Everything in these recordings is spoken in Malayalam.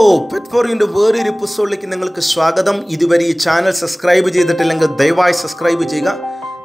പെറ്റ് ഫോറിന്റെ വേറൊരു എപ്പിസോഡിലേക്ക് നിങ്ങൾക്ക് സ്വാഗതം. ഇതുവരെ ഈ ചാനൽ സബ്സ്ക്രൈബ് ചെയ്തിട്ടില്ലെങ്കിൽ ദയവായി സബ്സ്ക്രൈബ് ചെയ്യുക.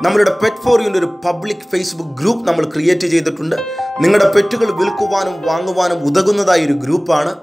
നമ്മളുടെ പെറ്റ് ഫോറിന്റെ ഒരു പബ്ലിക് ഫേസ്ബുക്ക് ഗ്രൂപ്പ് നമ്മൾ ക്രിയേറ്റ് ചെയ്തിട്ടുണ്ട്. നിങ്ങളുടെ പെറ്റുകൾ വിൽക്കുവാനും വാങ്ങുവാനും ഉതകുന്നതായ ഒരു ഗ്രൂപ്പാണ്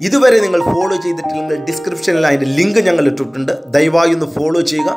ഇതുവരെ നിങ്ങൾ ഫോളോ ചെയ്തിട്ടില്ലെങ്കിൽ ഡിസ്ക്രിപ്ഷനിൽ അതിന്റെ ലിങ്ക് ഞങ്ങൾ ഇട്ടിട്ടുണ്ട്. ദയവായി ഒന്ന് ഫോളോ ചെയ്യുക.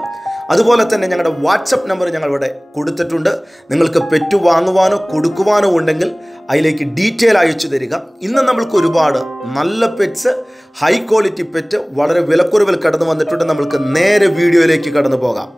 അതുപോലെ തന്നെ ഞങ്ങളുടെ വാട്സപ്പ് നമ്പർ ഞങ്ങൾ ഇവിടെ കൊടുത്തിട്ടുണ്ട്. നിങ്ങൾക്ക് പെറ്റു വാങ്ങുവാനോ കൊടുക്കുവാനോ ഉണ്ടെങ്കിൽ അതിലേക്ക് ഡീറ്റെയിൽ അയച്ചു തരിക. ഇന്ന് നമ്മൾക്ക് ഒരുപാട് നല്ല പെറ്റ്സ് ഹൈ ക്വാളിറ്റി പെറ്റ് വളരെ വിലക്കുറവിൽ കടന്നു വന്നിട്ടുണ്ട്. നമ്മൾക്ക് നേരെ വീഡിയോയിലേക്ക് കടന്നു പോകാം.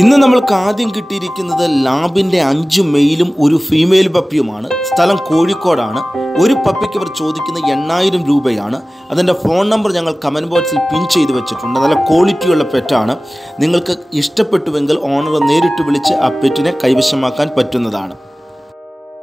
ഇന്ന് നമ്മൾക്ക് ആദ്യം കിട്ടിയിരിക്കുന്നത് ലാബിന്റെ അഞ്ച് മെയിലും ഒരു ഫീമെയിൽ പപ്പിയുമാണ്. സ്ഥലം കോഴിക്കോടാണ്. ഒരു പപ്പിക്ക് അവർ ചോദിക്കുന്ന എണ്ണായിരം രൂപയാണ്. അതിന്റെ ഫോൺ നമ്പർ ഞങ്ങൾ കമന്റ് ബോക്സിൽ പിൻ ചെയ്ത് വെച്ചിട്ടുണ്ട്. നല്ല ക്വാളിറ്റിയുള്ള പെറ്റാണ്. നിങ്ങൾക്ക് ഇഷ്ടപ്പെട്ടുവെങ്കിൽ ഓണറെ നേരിട്ട് വിളിച്ച് ആ പെറ്റിനെ കൈവശമാക്കാൻ പറ്റുന്നതാണ്.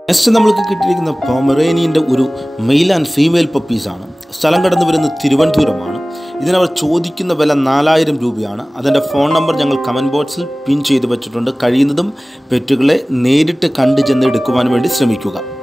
നെക്സ്റ്റ് നമ്മൾക്ക് കിട്ടിയിരിക്കുന്ന പൊമറേനിയന്റെ ഒരു മെയിൽ ആൻഡ് ഫീമെയിൽ പപ്പീസാണ് സ്ഥലം കടന്നു വരുന്നത് തിരുവനന്തപുരമാണ്. ഇതിനവർ ചോദിക്കുന്ന വില നാലായിരം രൂപയാണ്. അതിന്റെ ഫോൺ നമ്പർ ഞങ്ങൾ കമന്റ് ബോക്സിൽ പിൻ ചെയ്ത് വെച്ചിട്ടുണ്ട്. കഴിയുന്നതും പെറ്റുകളെ നേരിട്ട് കണ്ടു ചെന്ന് എടുക്കുവാൻ വേണ്ടി ശ്രമിക്കുക.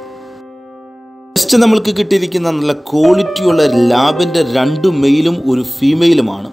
നെക്സ്റ്റ് നമ്മൾക്ക് കിട്ടിയിരിക്കുന്ന നല്ല ക്വാളിറ്റിയുള്ള ലാബിന്റെ രണ്ട് മെയിലും ഒരു ഫീമെയിലുമാണ്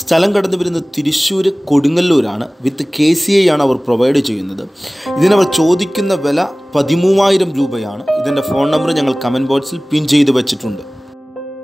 സ്ഥലം കടന്നു വരുന്നത് തൃശ്ശൂർ കൊടുങ്ങല്ലൂരാണ്. വിത്ത് കെ സി ഐ ആണ് അവർ പ്രൊവൈഡ് ചെയ്യുന്നത്. ഇതിനവർ ചോദിക്കുന്ന വില പതിമൂവായിരം രൂപയാണ്. ഇതിന്റെ ഫോൺ നമ്പർ ഞങ്ങൾ കമന്റ് ബോക്സിൽ പിൻ ചെയ്ത് വെച്ചിട്ടുണ്ട്.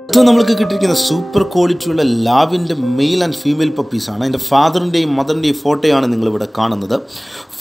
അടുത്ത നമ്മൾക്ക് കിട്ടിയിരിക്കുന്ന സൂപ്പർ ക്വാളിറ്റിയുള്ള ലാവിന്റെ മെയിൽ ആൻഡ് ഫീമെയിൽ പപ്പീസാണ് അതിന്റെ ഫാദറിന്റെയും മദറിന്റെയും ഫോട്ടോയാണ് നിങ്ങളിവിടെ കാണുന്നത്.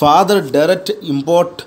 ഫാദർ ഡയറക്റ്റ് ഇമ്പോർട്ട്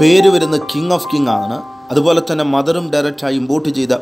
പേര് വരുന്ന കിങ് ഓഫ് കിങ് ആണ്. അതുപോലെ തന്നെ മദറും ഡയറക്റ്റായി ഇമ്പോർട്ട് ചെയ്ത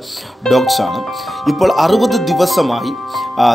ഡോഗ്സാണ് ഇപ്പോൾ അറുപത് ദിവസമായി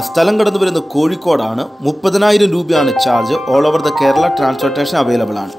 സ്ഥലം കടന്നു വരുന്ന കോഴിക്കോടാണ് മുപ്പതിനായിരം രൂപയാണ് charge. All over the Kerala transportation available ആണ്.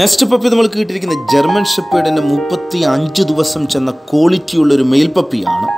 നെക്സ്റ്റ് പപ്പി നമ്മൾ കിട്ടിയിരിക്കുന്ന ജർമ്മൻ ഷെപ്പേഡിന്റെ മുപ്പത്തി അഞ്ച് ദിവസം ചെന്ന ക്വാളിറ്റിയുള്ള ഒരു മെയിൽ പപ്പിയാണ്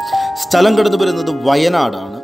സ്ഥലം കടന്നു വരുന്നത് വയനാടാണ്.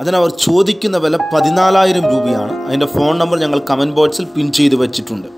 അതിനവർ ചോദിക്കുന്ന വില പതിനാലായിരം രൂപയാണ്. അതിന്റെ ഫോൺ നമ്പർ ഞങ്ങൾ കമന്റ് ബോക്സിൽ പിൻ ചെയ്ത് വെച്ചിട്ടുണ്ട്.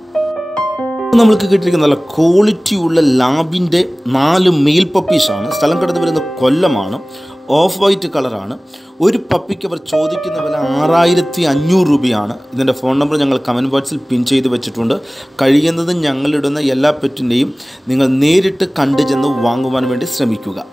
നമ്മൾക്ക് കിട്ടിയിരിക്കുന്ന നല്ല ക്വാളിറ്റിയുള്ള ലാബിന്റെ നാല് മെയിൽ പപ്പീസാണ് സ്ഥലം കടന്നു വരുന്ന കൊല്ലമാണ്. ഓഫ് വൈറ്റ് കളറാണ് ഒരു പപ്പിക്ക് അവർ ചോദിക്കുന്ന വില ആറായിരത്തി അഞ്ഞൂറ് രൂപയാണ്. ഇതിന്റെ ഫോൺ നമ്പർ ഞങ്ങൾ കമന്റ് ബോക്സിൽ പിൻ ചെയ്ത് വെച്ചിട്ടുണ്ട്. കഴിയുന്നതും ഞങ്ങളിടുന്ന എല്ലാ പെറ്റിന്റെയും നിങ്ങൾ നേരിട്ട് കണ്ടു ചെന്ന് വാങ്ങുവാൻ വേണ്ടി ശ്രമിക്കുക.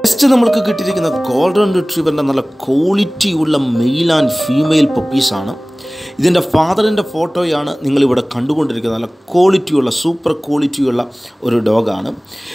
നെക്സ്റ്റ് നമ്മൾക്ക് കിട്ടിയിരിക്കുന്ന ഗോൾഡൻ റിട്രീവറിന്റെ നല്ല ക്വാളിറ്റിയുള്ള മെയിൽ ആൻഡ് ഫീമെയിൽ പപ്പീസാണ് ഇതിന്റെ ഫാദറിന്റെ ഫോട്ടോയാണ് നിങ്ങളിവിടെ കണ്ടുകൊണ്ടിരിക്കുന്നത്. നല്ല ക്വാളിറ്റിയുള്ള സൂപ്പർ ക്വാളിറ്റിയുള്ള ഒരു ഡോഗാണ്.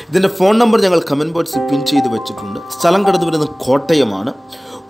ഇതിന്റെ ഫോൺ നമ്പർ ഞങ്ങൾ കമന്റ് ബോക്സിൽ പിൻ ചെയ്ത് വെച്ചിട്ടുണ്ട്. സ്ഥലം കടന്നു വരുന്നത് കോട്ടയമാണ്.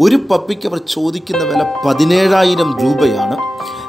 ഒരു പപ്പിക്ക് അവർ ചോദിക്കുന്ന വില പതിനേഴായിരം രൂപയാണ്.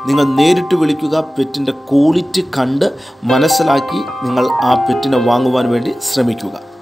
നിങ്ങൾ നേരിട്ട് വിളിക്കുക പെറ്റിന്റെ ക്വാളിറ്റി കണ്ട് മനസ്സിലാക്കി നിങ്ങൾ ആ പെറ്റിനെ വാങ്ങുവാൻ വേണ്ടി ശ്രമിക്കുക.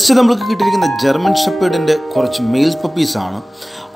ഫസ്റ്റ് നമ്മൾക്ക് കിട്ടിയിരിക്കുന്ന ജർമ്മൻ ഷെപ്പേഡിന്റെ കുറച്ച് മെയിൽ പപ്പീസാണ്.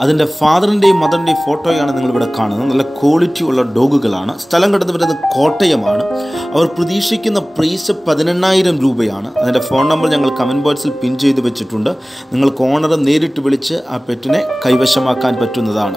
അതിന്റെ ഫാദറിന്റെയും മദറിന്റെയും ഫോട്ടോയാണ് നിങ്ങളിവിടെ കാണുന്നത്. നല്ല ക്വാളിറ്റി ഉള്ള ഡോഗുകളാണ്. സ്ഥലം കടന്നു വരുന്നത് കോട്ടയമാണ്. അവർ പ്രതീക്ഷിക്കുന്ന പ്രൈസ് പതിനെണ്ണായിരം രൂപയാണ്. അതിന്റെ ഫോൺ നമ്പർ ഞങ്ങൾ കമന്റ് ബോക്സിൽ പിൻ ചെയ്ത് വെച്ചിട്ടുണ്ട്. നിങ്ങൾക്ക് ഓണറെ നേരിട്ട് വിളിച്ച് ആ പെറ്റിനെ കൈവശമാക്കാൻ പറ്റുന്നതാണ്.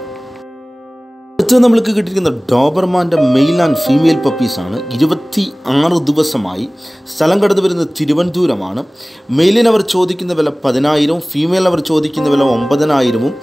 അടുത്തത് നമ്മൾക്ക് കിട്ടിയിരിക്കുന്ന ഡോബർമാന്റെ മെയിൽ ആൻഡ് ഫീമെയിൽ പപ്പീസാണ് ഇരുപത്തി ആറ് ദിവസമായി സ്ഥലം കടന്നു വരുന്നത് തിരുവനന്തപുരമാണ്. മെയിലിന് അവർ ചോദിക്കുന്ന വില പതിനായിരവും ഫീമെയിൽ അവർ ചോദിക്കുന്ന വില ഒമ്പതിനായിരവും.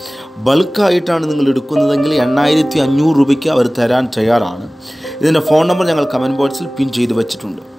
ബൾക്കായിട്ടാണ് നിങ്ങൾ എടുക്കുന്നതെങ്കിൽ എണ്ണായിരത്തി അഞ്ഞൂറ് രൂപയ്ക്ക് അവർ തരാൻ തയ്യാറാണ്. ഇതിന്റെ ഫോൺ നമ്പർ ഞങ്ങൾ കമന്റ് ബോക്സിൽ പിൻ ചെയ്ത് വെച്ചിട്ടുണ്ട്.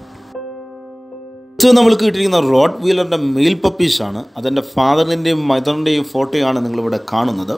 ഇത് നമ്മൾക്ക് കിട്ടിയിരിക്കുന്ന റോഡ് വീലറിന്റെ മെയിൽ പപ്പീസാണ് അതിന്റെ ഫാദറിന്റെയും മദറിന്റെയും ഫോട്ടോയാണ് നിങ്ങളിവിടെ കാണുന്നത്.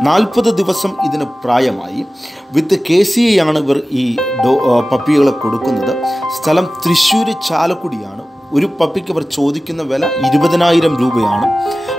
നാൽപ്പത് ദിവസം ഇതിന് പ്രായമായി. വിത്ത് കെ സി ആണ് ഇവർ ഈ ഡോ പപ്പികളെ കൊടുക്കുന്നത്. സ്ഥലം തൃശ്ശൂർ ചാലക്കുടിയാണ്. ഒരു പപ്പിക്ക് അവർ ചോദിക്കുന്ന വില ഇരുപതിനായിരം രൂപയാണ്.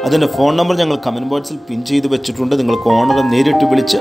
അതിന്റെ ഫോൺ നമ്പർ ഞങ്ങൾ കമന്റ് ബോക്സിൽ പിൻ ചെയ്ത് വെച്ചിട്ടുണ്ട്. നിങ്ങൾക്ക് ഓണറെ നേരിട്ട് വിളിച്ച്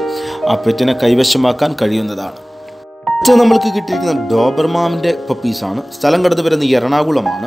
ആ പെറ്റിനെ കൈവശമാക്കാൻ കഴിയുന്നതാണ്. അടുത്ത നമ്മൾക്ക് കിട്ടിയിരിക്കുന്ന ഡോബർമാമിന്റെ പപ്പീസാണ് സ്ഥലം കടന്നു വരുന്ന എറണാകുളമാണ്.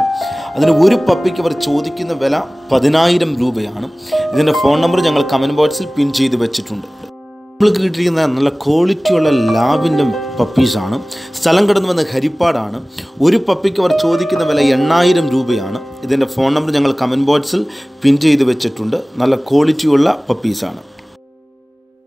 അതിന് ഒരു പപ്പിക്ക് അവർ ചോദിക്കുന്ന വില പതിനായിരം രൂപയാണ്. ഇതിന്റെ ഫോൺ നമ്പർ ഞങ്ങൾ കമന്റ് ബോക്സിൽ പിൻ ചെയ്ത് വെച്ചിട്ടുണ്ട്. നമ്മൾക്ക് കിട്ടിയിരിക്കുന്ന നല്ല ക്വാളിറ്റിയുള്ള ലാബിന്റെ പപ്പീസാണ് സ്ഥലം കടന്നു വന്ന ഹരിപ്പാടാണ്. ഒരു പപ്പിക്ക് അവർ ചോദിക്കുന്ന വില എണ്ണായിരം രൂപയാണ്. ഇതിന്റെ ഫോൺ നമ്പർ ഞങ്ങൾ കമന്റ് ബോക്സിൽ പിൻ ചെയ്ത് വെച്ചിട്ടുണ്ട്. നല്ല ക്വാളിറ്റിയുള്ള പപ്പീസാണ്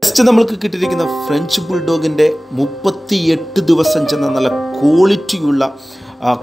നെക്സ്റ്റ് നമ്മൾക്ക് കിട്ടിയിരിക്കുന്ന ഫ്രഞ്ച് ബുൾഡോഗിന്റെ മുപ്പത്തിയെട്ട് ദിവസം ചെന്ന നല്ല ക്വാളിറ്റിയുള്ള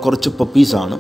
കുറച്ച് പപ്പീസാണ്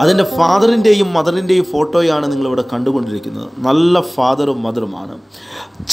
അതിന്റെ ഫാദറിന്റെയും മദറിന്റെയും ഫോട്ടോയാണ് നിങ്ങളിവിടെ കണ്ടുകൊണ്ടിരിക്കുന്നത്. നല്ല ഫാദറും മദറുമാണ്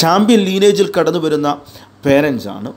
ചാമ്പ്യൻ ലീനേജിൽ കടന്നു വരുന്ന പേരൻസാണ്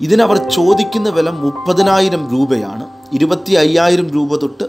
ഇതിനവർ ചോദിക്കുന്ന വില മുപ്പതിനായിരം രൂപയാണ്. ഇരുപത്തി അയ്യായിരം രൂപ തൊട്ട്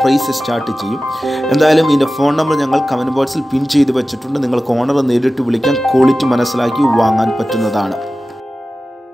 പ്രൈസ് സ്റ്റാർട്ട് ചെയ്യും. എന്തായാലും ഇതിന്റെ ഫോൺ നമ്പർ ഞങ്ങൾ കമന്റ് ബോക്സിൽ പിൻ ചെയ്ത് വെച്ചിട്ടുണ്ട്. നിങ്ങൾക്ക് ഓണർ നേരിട്ട് വിളിക്കാൻ ക്വാളിറ്റി മനസ്സിലാക്കി വാങ്ങാൻ പറ്റുന്നതാണ്.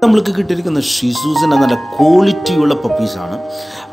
നമ്മൾക്ക് കിട്ടിയിരിക്കുന്ന ഷിസൂസിന്റെ നല്ല ക്വാളിറ്റിയുള്ള പപ്പീസാണ്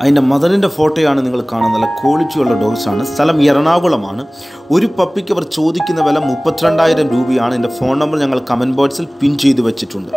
അതിന്റെ മദറിന്റെ ഫോട്ടോയാണ് നിങ്ങൾ കാണുന്നത്. നല്ല ക്വാളിറ്റിയുള്ള ഡോഗ്സാണ് സ്ഥലം എറണാകുളമാണ്. ഒരു പപ്പിക്ക് അവർ ചോദിക്കുന്ന വില മുപ്പത്തിരണ്ടായിരം രൂപയാണ്. എന്റെ ഫോൺ നമ്പർ ഞങ്ങൾ കമന്റ് ബോക്സിൽ പിൻ ചെയ്ത് വെച്ചിട്ടുണ്ട്.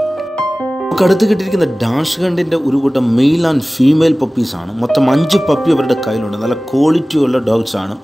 നമുക്ക് അടുത്ത് കിട്ടിയിരിക്കുന്ന ഡാഷ് ഗണ്ടിന്റെ ഒരു കൂട്ടം മെയിൽ ആൻഡ് ഫീമെയിൽ പപ്പീസാണ് മൊത്തം അഞ്ച് പപ്പി അവരുടെ കയ്യിലുണ്ട്. നല്ല ക്വാളിറ്റിയുള്ള ഡോഗ്സാണ്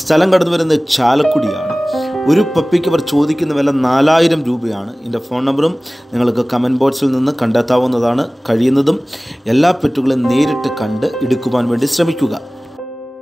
സ്ഥലം കടന്നു വരുന്നത് ചാലക്കുടിയാണ്. ഒരു പപ്പിക്ക് അവർ ചോദിക്കുന്ന വില നാലായിരം രൂപയാണ്. എന്റെ ഫോൺ നമ്പറും നിങ്ങൾക്ക് കമന്റ് ബോക്സിൽ നിന്ന് കണ്ടെത്താവുന്നതാണ്. കഴിയുന്നതും എല്ലാ പെറ്റുകളും നേരിട്ട് കണ്ട് എടുക്കുവാൻ വേണ്ടി ശ്രമിക്കുക.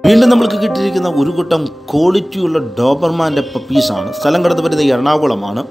വീണ്ടും നമ്മൾക്ക് കിട്ടിയിരിക്കുന്ന ഒരു കൂട്ടം ക്വാളിറ്റിയുള്ള ഡോബർമാന്റെ പപ്പീസാണ് സ്ഥലം കടന്നു വരുന്നത് എറണാകുളമാണ്.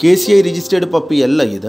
K C I registered puppy അല്ല ഇത്.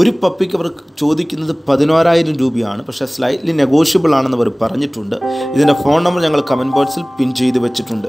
ഒരു പപ്പിക്ക് അവർ ചോദിക്കുന്നത് പതിനോരായിരം രൂപയാണ്. പക്ഷേ സ്ലൈറ്റ്ലി നെഗോഷ്യബിൾ ആണെന്ന് അവർ പറഞ്ഞിട്ടുണ്ട്. ഇതിന്റെ ഫോൺ നമ്പർ ഞങ്ങൾ കമന്റ് ബോക്സിൽ പിൻ ചെയ്ത് വെച്ചിട്ടുണ്ട്.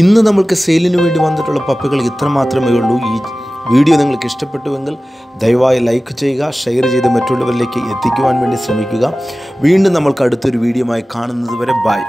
ഇന്ന് നമ്മൾക്ക് സെയിലിന് വേണ്ടി വന്നിട്ടുള്ള പപ്പികൾ ഇത്ര മാത്രമേ ഉള്ളൂ. ഈ വീഡിയോ നിങ്ങൾക്ക് ഇഷ്ടപ്പെട്ടുവെങ്കിൽ ദയവായി ലൈക്ക് ചെയ്യുക ഷെയർ ചെയ്ത് മറ്റുള്ളവരിലേക്ക് എത്തിക്കുവാൻ വേണ്ടി ശ്രമിക്കുക. വീണ്ടും നമ്മൾക്ക് അടുത്തൊരു വീഡിയോയുമായി കാണുന്നത് വരെ ബൈ